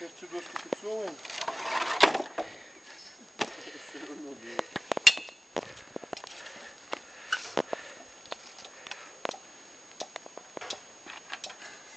Я в цю дошку.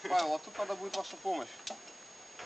Павел, а тут надо будет ваша помощь.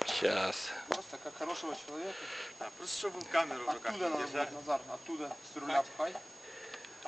Сейчас. Просто как хорошего человека. Да, просто чтобы камеру Оттуда надо будет, Назар, оттуда, с руля пхай.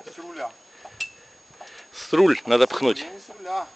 С руля. Струль надо пхнуть. Ну, не с руля.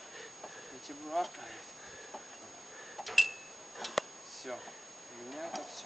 Я тебе. Все. У меня это все.